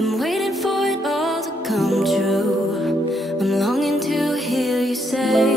I'm waiting for it all to come true. I'm longing to hear you say,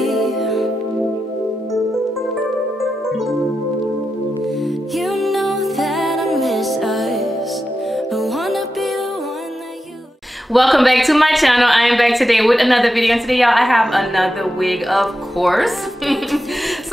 You know that I miss. I wanna be one that you. Welcome back to my channel. I am back today with another video and today y'all I have another wig of course.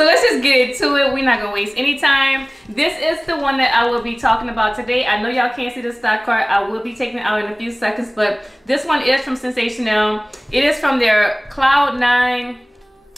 so let's just get into it. We're not gonna waste any time. This is the one that I will be talking about today. I know y'all can't see the stock card. I will be taking it out in a few seconds but this one is from Sensationnel. It is from their Cloud 9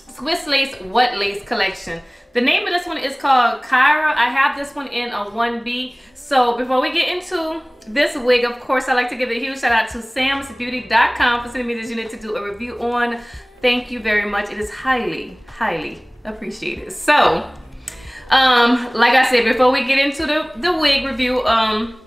Swiss Lace What Lace collection. The name of this one is called Kaira. I have this one in a 1B. So before we get into this wig, of course, I'd like to give a huge shout out to samsbeauty.com for sending me this unit to do a review on. Thank you very much. It is highly, highly appreciated. So, um, like I said, before we get into the, the wig review, um,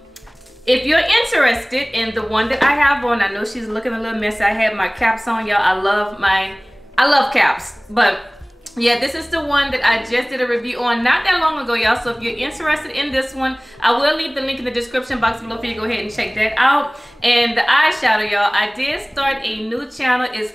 if you're interested in the one that I have on, I know she's looking a little messy. I had my caps on, y'all. I love my, I love caps, but yeah this is the one that i just did a review on not that long ago y'all so if you're interested in this one i will leave the link in the description box below for you to go ahead and check that out and the eyeshadow y'all i did start a new channel is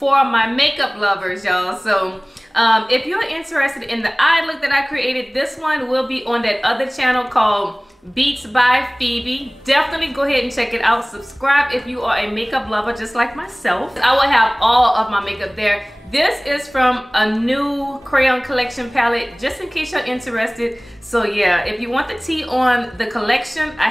for my makeup lovers y'all so um, if you're interested in the eye look that i created this one will be on that other channel called Beats by Fee-Bee. Definitely go ahead and check it out. Subscribe if you are a makeup lover just like myself. I will have all of my makeup there. This is from a new crayon collection palette, just in case you're interested. So yeah, if you want the tea on the collection, I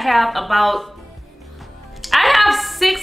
have about,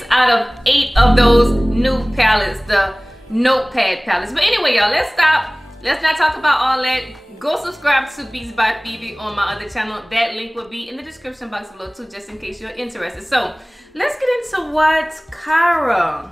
out of eight of those new palettes, the notepad palettes. But anyway, y'all, let's stop. Let's not talk about all that. Go subscribe to Beats by Fee-Bee on my other channel. That link will be in the description box below too, just in case you're interested. So let's get into what Kaira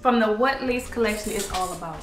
from the What Lace collection is all about.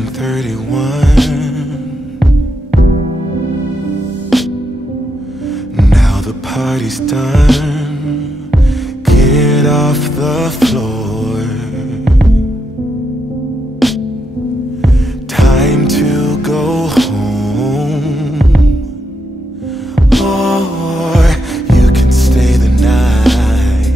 31 Now the party's done. Get off the floor.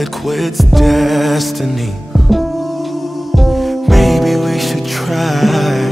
It quits destiny. Maybe we should try.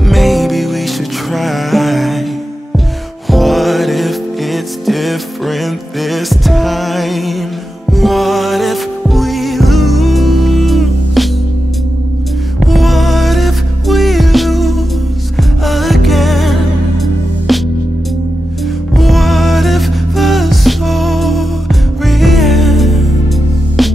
Maybe we should try. What if it's different this time? What if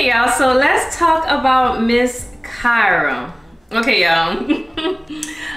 y'all. So let's talk about Miss Kaira. Okay, y'all.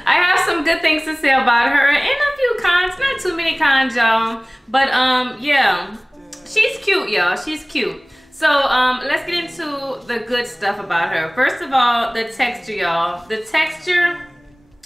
I have some good things to say about her and a few cons. Not too many cons, y'all. But um, yeah, she's cute, y'all. She's cute. So um, let's get into the good stuff about her. First of all, the texture, y'all. The texture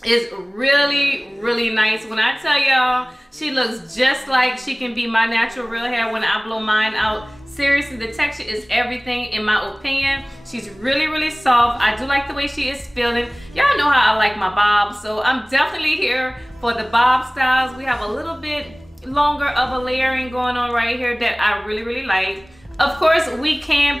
is really, really nice. When I tell y'all, she looks just like she can be my natural real hair when I blow mine out. Seriously, the texture is everything in my opinion. She's really, really soft. I do like the way she is feeling. Y'all know how I like my bobs, so I'm definitely here for the bob styles. We have a little bit longer of a layering going on right here that I really, really like. Of course, we can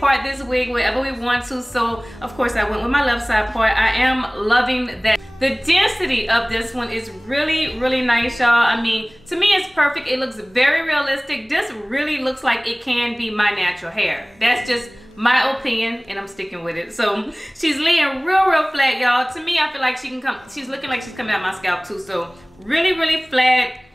part this wig wherever we want to. So, of course, I went with my left side part. I am loving that. The density of this one is really, really nice, y'all. I mean, to me, it's perfect. It looks very realistic. This really looks like it can be my natural hair. That's just my opinion and I'm sticking with it. So she's laying real, real flat, y'all. To me, I feel like she can come, she's looking like she's coming out my scalp too. So really, really flat.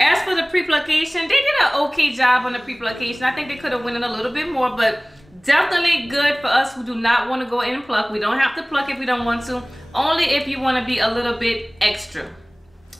As for the pre-plication, they did an okay job on the pre-plication. I think they could have went in a little bit more, but definitely good for us who do not want to go in and pluck. We don't have to pluck if we don't want to. Only if you want to be a little bit extra.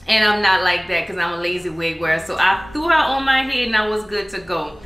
And I'm not like that because I'm a lazy wig wearer. So I threw her on my head and I was good to go.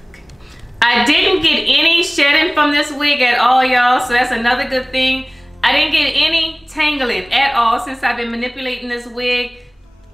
I didn't get any shedding from this wig at all, y'all. So that's another good thing. I didn't get any tangling at all since I've been manipulating this wig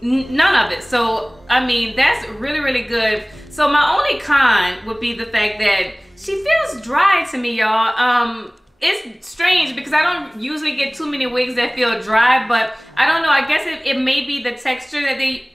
none of it so i mean that's really really good so my only con would be the fact that she feels dry to me y'all um it's strange because i don't usually get too many wigs that feel dry but i don't know i guess it, it may be the texture that they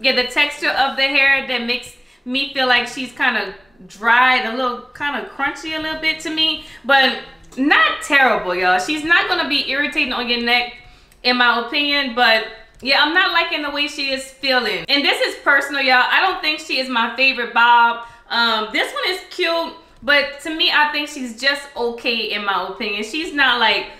yeah the texture of the hair that makes me feel like she's kind of dried a little kind of crunchy a little bit to me but not terrible y'all she's not gonna be irritating on your neck in my opinion but yeah, I'm not liking the way she is feeling. And this is personal, y'all. I don't think she is my favorite bob. Um, this one is cute, but to me, I think she's just okay in my opinion. She's not like,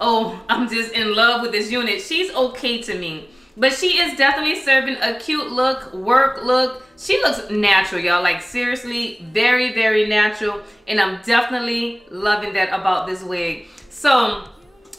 oh, I'm just in love with this unit. She's okay to me. But she is definitely serving a cute look, work look. She looks natural, y'all. Like seriously, very, very natural. And I'm definitely loving that about this wig. So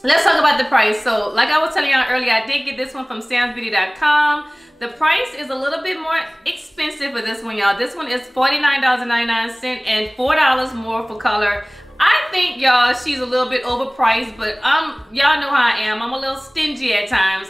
let's talk about the price. So like I was telling y'all earlier, I did get this one from samsbeauty.com. The price is a little bit more expensive for this one, y'all. This one is $49.99 and $4 more for color. I think y'all she's a little bit overpriced, but um y'all know how I am. I'm a little stingy at times.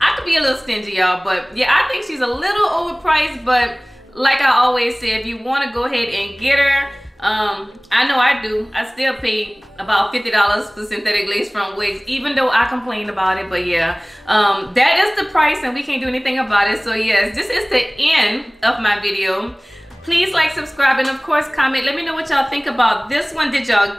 I could be a little stingy, y'all, but yeah, I think she's a little overpriced, but like I always say, if you want to go ahead and get her, um, I know I do. I still pay about $50 for synthetic lace front wigs, even though I complain about it. But yeah, um, that is the price and we can't do anything about it. So yes, this is the end of my video. Please like, subscribe, and of course comment. Let me know what y'all think about this one. Did y'all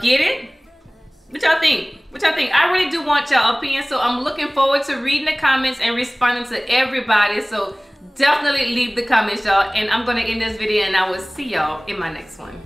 get it? What y'all think? What y'all think? I really do want y'all opinion. So I'm looking forward to reading the comments and responding to everybody. So definitely leave the comments, y'all. And I'm going to end this video and I will see y'all in my next one.